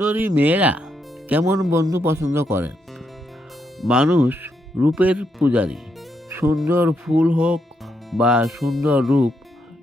সুন্দরী মেয়েরা কেমন বন্ধু পছন্দ করেন? মানুষ রূপের পূজারী। সুন্দর ফুল হোক বা সুন্দর রূপ,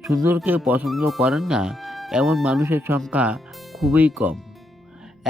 সুন্দরকে পছন্দ করেন না, এমন মানুষের সংখ্যা খুবই কম।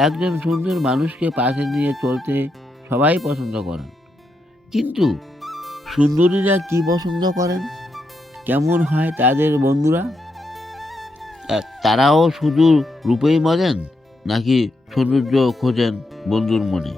একজন সুন্দর মানুষকে পাশে নিয়ে চলতে সবাই পছন্দ করেন। কিন্তু সুন্দরীরা কি পছন্দ করেন? কেমন হয় তাদের বন্ধুরা? তারাও শুধু রূপেই মজেন? নাকি সৌন্দর্য খোঁজেন বন্ধুর মনে।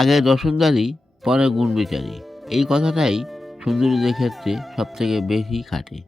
আগে দর্শনদারি পরে গুণ বিচারি এই কথাটাই সুন্দরীদের ক্ষেত্রে সব থেকে বেশি খাটে।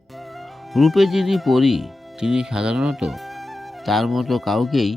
রূপে যিনি পড়ি তিনি সাধারণত তার মতো কাউকেই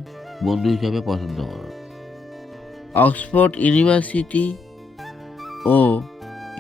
বন্ধু হিসাবে পছন্দ করেন। অক্সফোর্ড ইউনিভার্সিটি ও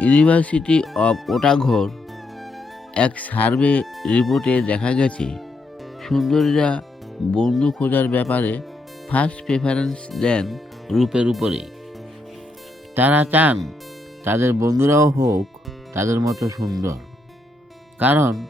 ইউনিভার্সিটি অব ওটাঘর এক সার্ভে রিপোর্টে দেখা গেছে, সুন্দরীরা বন্ধু খোঁজার ব্যাপারে ফার্স্ট প্রেফারেন্স দেন রূপের উপরেই। তারা চান তাদের বন্ধুরাও হোক, তাদের মতো সুন্দর। কারণ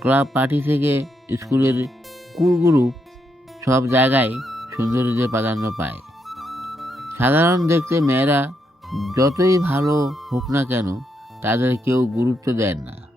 ক্লাব পার্টি থেকে স্কুলের কুল গ্রুপ সব জায়গায় সুন্দরীদের প্রাধান্য পায়। সাধারণ দেখতে মেয়েরা যতই ভালো হোক না কেন তাদের কেউ গুরুত্ব দেন না।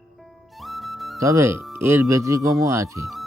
তবে এর ব্যতিক্রমও আছে।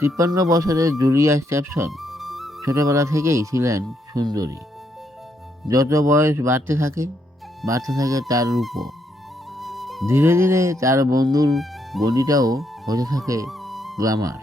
তিপ্পান্ন বছরের জুলিয়া স্ট্যাপসন ছোটবেলা থেকেই ছিলেন সুন্দরী। যত বয়স বাড়তে থাকে বাড়তে থাকে তার রূপও। ধীরে ধীরে তার বন্ধুর গণ্ডিটাও হতে থাকে গ্লামার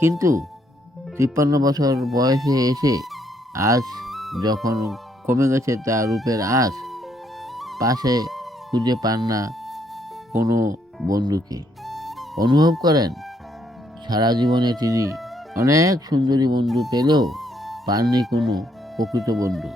কিন্তু তিপ্পান্ন বছর বয়সে এসে আজ যখন কমে গেছে তার রূপের আশ পাশে খুঁজে পান না কোনো বন্ধুকে। অনুভব করেন সারা জীবনে তিনি অনেক সুন্দরী বন্ধু পেলেও পাননি কোনো প্রকৃত বন্ধু।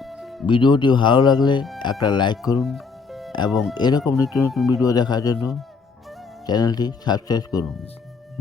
ভিডিওটি ভালো লাগলে একটা লাইক করুন এবং এরকম নিত্য নতুন ভিডিও দেখার জন্য চ্যানেলটি সাবস্ক্রাইব করুন।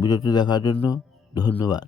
ভিডিওটি দেখার জন্য ধন্যবাদ।